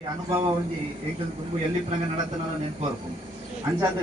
ಅನುಭವ ಒಂಜಿ ಏಕದ ಕುಂಬು ಎಲ್ಲಿ ಪ್ರಂಗ ನಡತನ ನೆನ್ಪೋರ್ಪು ಅಂಚಾದ್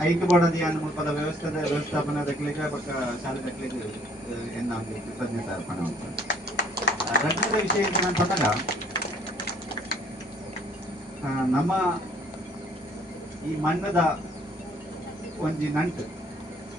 ಐಕ್ ಬೋಡದಿ ಅನ್ನು ಮುಲ್ಪದ ವ್ಯವಸ್ಥೆದ ವ್ಯವಸ್ಥಾಪನ ದಕ್ಲಿಗ ಬಕ್ಕ ಶಾಲೆ ದಕ್ಲಿಗ ಎನ್ನ ಕೃತಜ್ಞತೆ ಅರ್ಪಣ ರಜದ ವಿಷಯ ಆ, ನಮ್ಮ ಈ ಮಣ್ಣದ ಒಂಜಿ ನಂಟು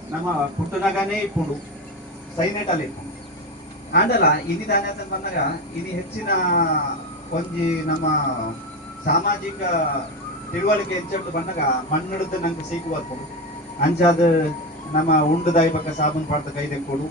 ನಮ್ಮ ಪುಟ್ಟನಗನೇ ಇಪ್ಪುಂಡು ಸೈನೆಟ್ ಅಲ್ಲಿ ಇಪ್ಪುಂಡು. ಆಂಡಲ ಇದಿ ದಾನೆ ಅಂತ ಬಂದಾಗ ಇನಿ ಹೆಚ್ಚಿನ ಒಂಜಿ ನಮ್ಮ ಸಾಮಾಜಿಕ ತಿಳುವಳಿಕೆ ಹೆಚ್ಚು ಬಂದಾಗ ಮಣ್ಣಿಡ್ದು ನಂಗೆ ಸೀಕು ಬರ್ಕೊಡು ಅಂಚಾದ ನಮ್ಮ ಉಂಡದಾಯಿ ಪಕ್ಕ ಸಾಬೂನು ಪಾಡ್ದ ಕೈ ತೆಕ್ಕೋಡು.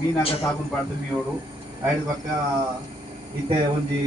ಮೀನಾಗ ಸಾಬೂನು ಪಾಡ್ದು ಮೀಯೋಡು ಐದು ಪಕ್ಕ ಇತ್ತೆ ಒಂಜಿ,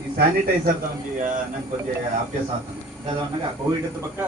ಈ ಸ್ಯಾನಿಟೈಸರ್ದ ಒಂಜಿ ನಂಗೆ ಒಂಜಿ ಅಭ್ಯಾಸ ಆಗ್ತದೆ. ಅದನ್ನಾಗ ಕೋವಿಡ್ ಪಕ್ಕ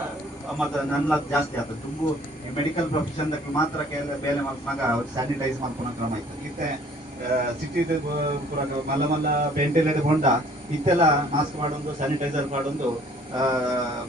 ಮತ್ತೆ ನನ್ನ ಜಾಸ್ತಿ ಆಗ್ತದೆ. ತುಂಬ ಮೆಡಿಕಲ್ ಪ್ರೊಫೆಷನ್ ಮಾತ್ರ ಕೇಳ ಬೇಲೆ ಮಾಡ್ಕೊಂಡಾಗ ಅವ್ರು ಸ್ಯಾನಿಟೈಸ್ ಮಾಡ್ಕೊಳೋ ಕ್ರಮ ಇತ್ತು. ಇತ್ತೆ ಸಿಟಿ ಮಲ್ಲ ಮಲ್ಲ ಪೇಂಟಿಲ್ ಹೊಂಡ, ಇತ್ತೆಲ್ಲ ಮಾಸ್ಕ್ ಮಾಡೊಂದು ಸ್ಯಾನಿಟೈಸರ್ ಮಾಡೊಂದು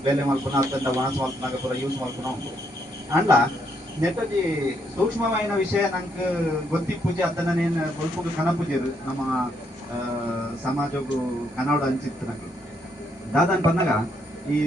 ಬೇಲೆ ಮಲ್ಪನ ವಾಸ ಮಾಸ್ಕ್ ಮಲ್ಪನಾಗ ಪೂರ ಯೂಸ್ ಮಾಡ್ಕೊಂಡು ಉಂಟು. ಅಂಡ್ಲ ನೆಟ್ಟದಿ ಸೂಕ್ಷ್ಮವಾಯಿನ ವಿಷಯ ನಂಗೆ ಗೊತ್ತಿ ಪೂಜೆ ಅತ್ತನೇನು ಸ್ವಲ್ಪ ಪೂಜೆ ನಮ್ಮ ಸಮಾಜಗೂ ಕನ್ನಡ ಹಂಚಿತ್ತು ನಂಗೆ. ದಾದನ್ ಬಂದಾಗ ಈ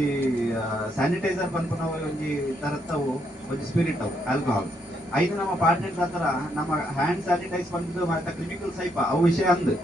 ಸ್ಯಾನಿಟೈಸರ್ ಪನ್ಪನ ಒಂಜಿ ತರತ್ತವು ಒಂಜಿ ಸ್ಪಿರಿಟ್ ಅವು ಆಲ್ಕೋಹಾಲ್ ಐದು ನಮ್ಮ ಪಾರ್ಟ್ನರ್ ಹತ್ರ ನಮ್ಮ ಹ್ಯಾಂಡ್ ಸ್ಯಾನಿಟೈಸ್ ಬಂದು ಮತ್ತೆ ಕ್ರಿಮಿಕಲ್ ಸೈಪ ಅವು ವಿಷಯ ಅಂದ್.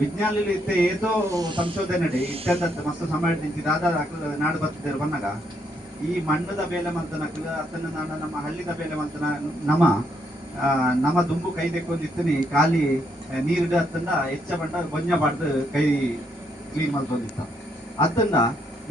ವಿಜ್ಞಾನದಲ್ಲಿ ಇತ್ತೆ ಏತೋ ಸಂಶೋಧನೆ ನಡಿ ಇತ್ತ ಮಸ್ತ್ ಸಮಯ ನಿಂತಿ ಆದ ನಾಡು ಬರ್ತಿದ್ದಾರೆ ಬಂದಾಗ ಈ ಮಣ್ಣದ ಬೇಲೆ ಮಂತನ ಅದನ್ನ ನಾನು ನಮ್ಮ ಹಳ್ಳಿದ ಬೇಲೆ ಮಂತನ ನಮ್ಮ ಆ, ನಮ್ಮ ದುಂಬು ಕೈ ತೆಕ್ಕೊಂದಿತ್ತನಿ ಖಾಲಿ ನೀರಿಡ ಅತ್ತಂದ ಹೆಚ್ಚ ಬಂಡ ಬೊಂಜ ಬಾಡ್ದು ಕೈ ಕ್ಲೀನ್ ಮಾಡ್ಕೊಂಡಿತ್ತ ಅತ್ತನ್ನ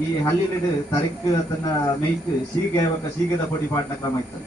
ಈ ಹಳ್ಳಿಲಿಡ್ ತರಿಕ್ ತನ್ನ ಮೇಯ್ಕ್ ಸೀಗೆ ಅವಕ್ಕ ಸೀಗೆದ ಪೊಡಿ ಪಾಡ್ನ ಕ್ರಮ ಇತ್ತು.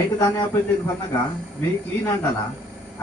ಐಟ್ ದಾನೆ ಅಪ್ಪದ ಬಂದಾಗ ಮೇಯ್ ಕ್ಲೀನ್ ಆಂಡಲ್ಲ.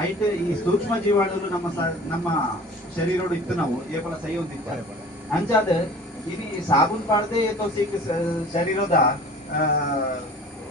ಐಟ್ ಈ ಸೂಕ್ಷ್ಮ ಜೀವಾಣುಗಳು ನಮ್ಮ ನಮ್ಮ ಶರೀರೋಡು ಇತ್ತು ನಾವು, ಏಪಲ ಸೈ ಹೊಂದಿತ್ತು. ಅಂಚಾದ ಇನಿ ಸಾಬೂನ್ ಪಾಡದೆ ಏತೋ ಸೀಕ್ ಶರೀರದ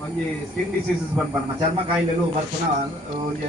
ಒಂಜಿ ಸ್ಕಿನ್ ಡಿಸೀಸಸ್ ಬಂದ್ ಬಂದ ಚರ್ಮ ಕಾಯಿಲೆಲು ಬರ್ಪುನ, ಒಂಜಿ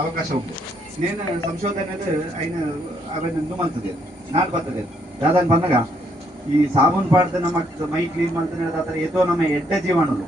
ಅವಕಾಶ ಉಂಟು. ನೇನು ಸಂಶೋಧನೆದು ಐನ ಅವೇನು ಮಂತದೆ, ನಾಡ್ ಬರ್ತದೆ. ದಾದನ್ ಬಂದಾಗ ಈ ಸಾಬೂನ್ ಪಾಡ್ದೆ ನಮ್ಮ ಮೈ ಕ್ಲೀನ್ ಮಾಡ್ತಾನೆ ಅದಾದ್ರೆ ಏತೋ ನಮ್ಮ ಎಡ್ಡ ಜೀವಾಣುಗಳು.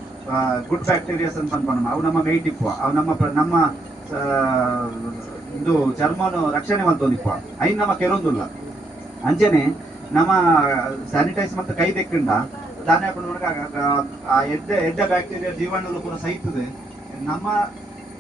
ಗುಡ್ ಬ್ಯಾಕ್ಟೀರಿಯಾಸ್ ಅಂತ ಅನ್ಕೊಂಡು ಅವು ನಮ್ಮ ಮೈ ಟಿಪ್ಪು, ಅವು ನಮ್ಮ ನಮ್ಮ ಇದು ಚರ್ಮನು ರಕ್ಷಣೆ ಮಾಡ್ತೋದಿಪ್ಪ ಐನ್ ನಮ್ಮ ಕೆರೊಂದುಲ್ಲ. ಅಂಜನೆ ನಮ್ಮ ಸ್ಯಾನಿಟೈಸ್ ಮತ್ತೆ ಕೈ ತೆಕ್ಕಂಡ ದಾನೆ ಹಾಕೊಂಡು ಆ ಎಡ್ಡ ಎಡ್ಡ ಬ್ಯಾಕ್ಟೀರಿಯಾ ಜೀವಾಣುಗಳು ಕೂಡ ಸಹಿತದೆ. ನಮ್ಮ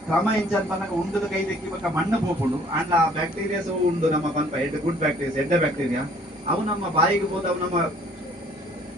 ಕ್ರಮ ಇಂಚನ್ ಅಂತ ಉಂಡದ ಕೈ ತೆಕ್ಕಿ ಮಣ್ಣು ಪೋಪುಂಡು ಅಂಡ್ ಆ ಬ್ಯಾಕ್ಟೀರಿಯಾಸ್ ಉಂಡು ನಮ್ಮ ಪನ್ಪ ಎಡ್ಡ ಗುಡ್ ಬ್ಯಾಕ್ಟೀರಿಯಾಸ್, ಎಡ್ಡೆ ಬ್ಯಾಕ್ಟೀರಿಯಾ. ಅವು ನಮ್ಮ ಬಾಯಿಗೆ ಬೋದು ಅವು ನಮ್ಮ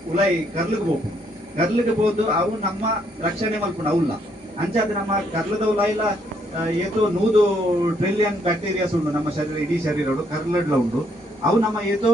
ಉಲೈ ಕರ್ಲಿಗೆ ಬೋದು ಕರ್ಲಿಗೆ ಬೋದು ಅವು ನಮ್ಮ ರಕ್ಷಣೆ ಮಲ್ಪುಂಡು ಅವಲ್ಲ ಅಂಚಾದ ನಮ್ಮ ಕರ್ಲದ ಉಲಾಯಿಲ ಏತೋ ನೂದು ಟ್ರಿಲಿಯನ್ ಬ್ಯಾಕ್ಟೀರಿಯಾಸ್ ಉಂಡು ನಮ್ಮ ಶರೀರ, ಇಡೀ ಶರೀರ ಕರ್ಲಡ್ಲ ಉಂಡು ಅವು ನಮ್ಮ ಏತೋ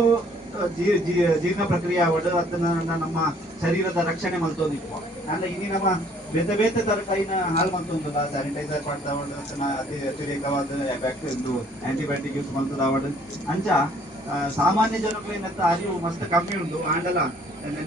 ಜೀರ್ಣ ಪ್ರಕ್ರಿಯೆ ಆವಡು ಅದನ್ನ ನಮ್ಮ ಶರೀರದ ರಕ್ಷಣೆ ಮಲ್ತೋದಿಪ್ಪ ಅಂದ್ರೆ ಇನಿ ನಮ್ಮ ಬೇತೆ ಬೇತೆ ತರ ಕೈನ ಹಾಳು ಮಲ್ತೊಂದುಲ್ಲ ಸ್ಯಾನಿಟೈಸರ್ ಮಾಡ್ತಾ ಅತಿ ಅತಿರೇಕವಾದ ಬ್ಯಾಕ್ಟೀರಿಯಾ ಆಂಟಿಬಯೋಟಿಕ್ ಯೂಸ್ ಆವಡು ಅಂಚ ಸಾಮಾನ್ಯ ಜನಕ್ಕೆ ನೆತ್ತ ಅರಿವು ಮಸ್ತ್ ಕಮ್ಮಿ ಉಂಟು ಆಂಡಲ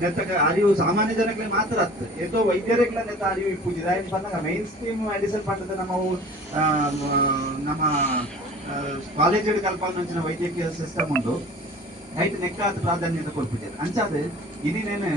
ನೆತ್ತ ಅರಿವು ಸಾಮಾನ್ಯ ಜನಕ್ಕೆ ಮಾತ್ರ ಅತ್ತು ಏತೋ ವೈದ್ಯರಿಗೆಲ್ಲ ನೆತ್ತ ಅರಿವು ಇಪ್ಪುಜಿದ ಆಯ್ತು ಬಂದಾಗ ಮೈನ್ ಸ್ಟ್ರೀಮ್ ಮೆಡಿಸನ್ ಪಂಡದ ನಮ್ಮ ನಮ್ಮ ಕಾಲೇಜ್ ಕಲ್ಪನ ವೈದ್ಯಕೀಯ ಸಿಸ್ಟಮ್ ಉಂಟು. ಐಟ್ ನೆಕ್ಕಾದ ಪ್ರಾಧಾನ್ಯತೆ ಕೊಟ್ಬಿಟ್ಟಿದೆ. ಅಂಚಾದ ಇನ್ನೇನು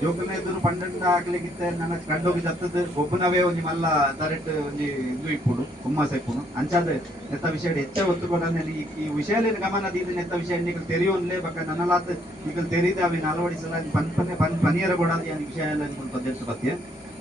ಜೋಕಲ್ನ ಎದುರು ಪಂಡಂಡ ಆಗ್ಲಿಕ್ಕಿತ್ತ, ನನ್ನ ಕಂಡೋಗಿ ಸತ್ತದ ಒಬ್ಬನವೇ ಒಂಜಿ ಮಲ್ಲ ತರಟ್ ಒಂಜಿ ಇದು ಇಪ್ಪುಡು ಹುಮ್ಮಸ್ ಇಪ್ಪುಡು ಅಂಚಾದ ನೆತ್ತ ವಿಷಯ ಹೆಚ್ಚ ಒತ್ತು ಕೊಡನೆ ಈ ಈ ವಿಷಯ ಗಮನ ದೀದ ನೆತ್ತ ವಿಷಯ ನಿಕಲ್ ಬಕ ಬಕ್ಕ ನನ್ನಲಾತ್ ನಿಕಲ್ ತೆರೀದ ಅವಿನ ಅಳವಡಿಸಲ ಪನ್ ಪನ್ನೆ ಪನ್ ಪನಿಯರ ಕೊಡಾದ ಈ ವಿಷಯ ಎಲ್ಲ ಅಂತ ಪದ್ಧತಿ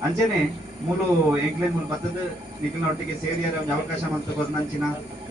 ಅಂಚೆನೆ, ಮೂಲು ಎಂಕ್ಲೆ ಮೂಲ ಬತ್ತದ ನಿಕಲ್ನ ಒಟ್ಟಿಗೆ ಸೇರಿಯರ, ಒಂದು ಅವಕಾಶ ಮಂತ ಕೊರ್ನಂಚಿನ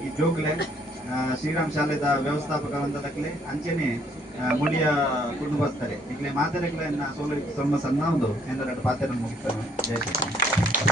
ಈ ಜೋಗ್ಲೆ. ಶ್ರೀರಾಮ್ ಶಾಲೆದ ವ್ಯವಸ್ಥಾಪಕವಂತದಕ್ಲೆ ಅಂಚೆನೆ ಆ, ಕುಂಡು ಬರ್ತಾರೆ. ಇಲ್ಲಿ ಮಾತಾಡಕ್ಲೆ ಸೋಲ ಸೊಮ್ಮ ಸಣ್ಣ ಒಂದು ಎಂದರೆ ಪಾತ್ರ ಮುಗಿಸ್ತಾರೆ. ಜಯ